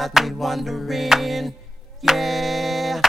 got me wondering. Yeah.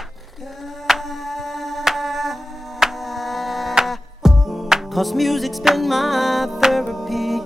Cause music's been my therapy.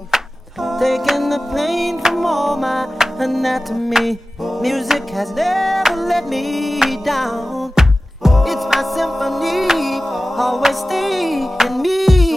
Taking the pain from all my anatomy. Music has never let me down. It's my symphony, always stay in me.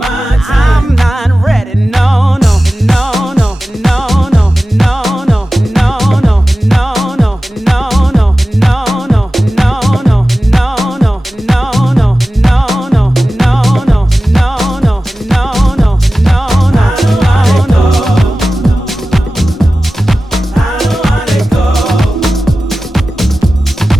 I'm not ready. No.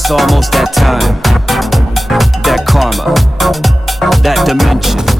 It's almost that time, that karma, that dimension,